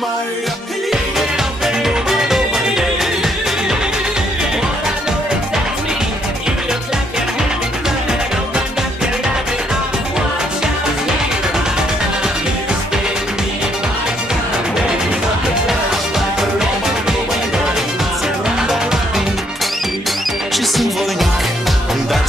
My.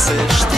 vocês